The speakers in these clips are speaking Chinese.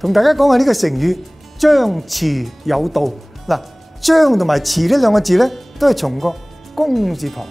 同大家講下呢個成語張弛有道。嗱，張同埋弛呢兩個字咧，都係從個弓字旁，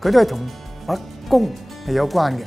佢都係同把弓係有關嘅。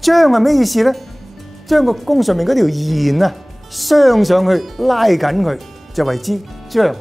張係咩意思咧？將個弓上面嗰條弦啊，鑲上去拉緊佢，就為之張。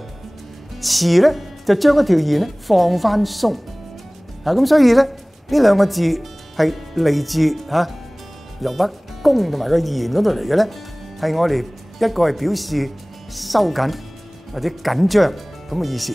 弛咧就將嗰條弦咧放翻鬆。啊，咁所以咧呢兩個字係嚟自嚇由把弓同埋個弦嗰度嚟嘅咧，係我哋一個係表示收緊或者緊張咁嘅意思，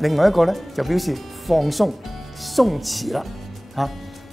另外一個咧就表示放鬆鬆弛啦嚇。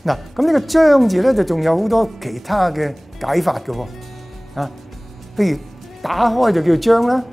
嗱，咁呢個張字咧就仲有好多其他嘅解法嘅喎啊，譬如打開就叫張啦，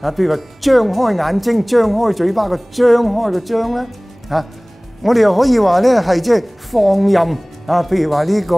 啊，譬如話張開眼睛、張開嘴巴個張開個張咧嚇。我哋又可以話咧係即係放任啊，譬如話呢個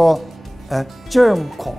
誒張狂、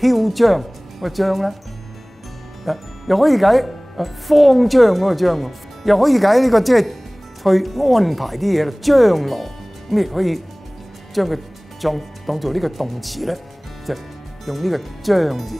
囂張個張咧，誒又可以解誒慌張嗰個張喎，又可以解呢個即係去安排啲嘢啦，張羅咁亦可以將佢當當做呢個動詞咧，就用呢個張字。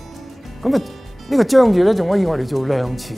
咁啊呢個張字咧仲可以我哋做量詞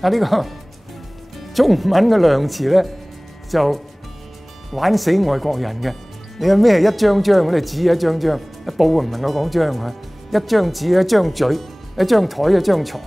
啊，呢個中文嘅量詞咧就〜玩死外國人嘅，你有咩一張張我哋指一張張，一布唔能夠講張嚇，一張紙一張嘴，一張台一張床，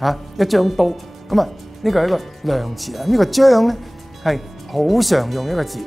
嚇，一張刀，咁啊呢個係一個量詞啊，呢個張咧係好常用一個字，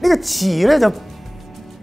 呢個詞咧就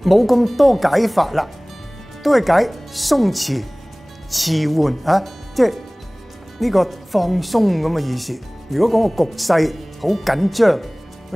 冇咁多解法啦，都係解鬆弛、遲緩啊，即係呢個放鬆咁嘅意思。如果講個局勢好緊張。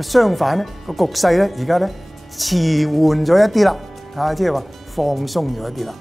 相反咧，個局勢咧而家咧遲緩咗一啲啦，啊，即係話放鬆咗一啲啦。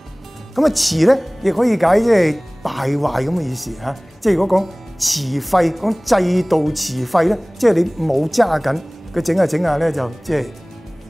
咁啊，遲咧亦可以解即係敗壞咁嘅意思嚇。即係如果講遲廢，講制度遲廢咧，即係你冇揸緊，佢整下整下咧就即係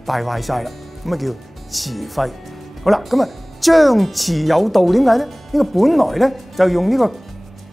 敗壞晒啦。咁啊叫遲廢。好啦，咁啊張弛有道點解咧？呢個本來咧就用呢個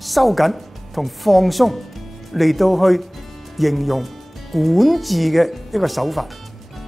收緊同放鬆嚟到去形容。管治嘅一個手法，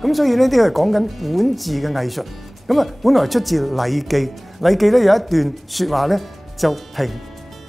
咁所以呢啲係講緊管治嘅藝術。咁啊，本來出自《禮記》，《禮記》咧有一段説話咧，就評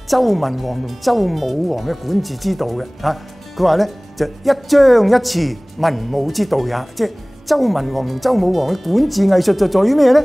周文王同周武王嘅管治之道嘅嚇。佢話咧就一張一弛，文武之道也。即係周文王同周武王嘅管治藝術就在於咩咧？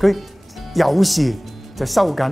佢有時就收緊，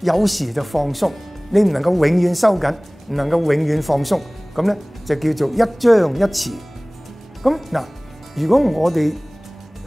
有時就放鬆。你唔能夠永遠收緊，唔能夠永遠放鬆。咁咧就叫做一張一弛。咁嗱，如果我哋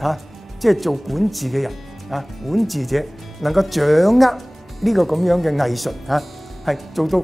嚇即係做管治嘅人啊，管治者能夠掌握呢個咁樣嘅藝術嚇，係做到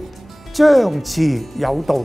張弛有道，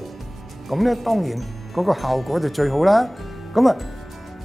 咁咧當然嗰個效果就最好啦。咁啊，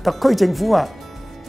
特區政府話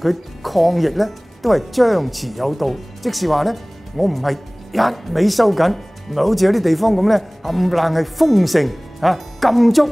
佢抗疫咧都係張弛有道，即是話咧我唔係一味收緊，唔係好似有啲地方咁咧冚唪唥係封城。嚇禁足，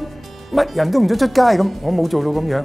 乜人都唔准出街咁，我冇做到咁樣。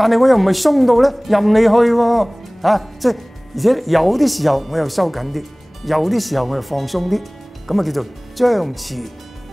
但係我又唔係鬆到咧，任你去喎。嚇，即係而且有啲時候我又收緊啲，有啲時候我又放鬆啲，咁啊叫做張弛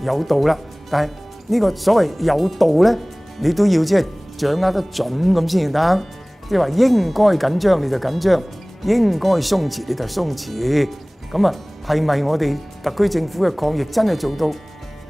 有度啦。但係呢個所謂有道咧，你都要即係掌握得準咁先至得。即係話應該緊張你就緊張，應該鬆弛你就鬆弛。咁啊，係咪我哋特區政府嘅抗疫真係做到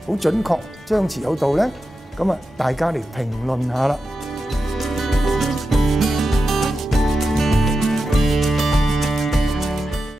好準確？張弛有度咧，咁啊，大家嚟評論下啦。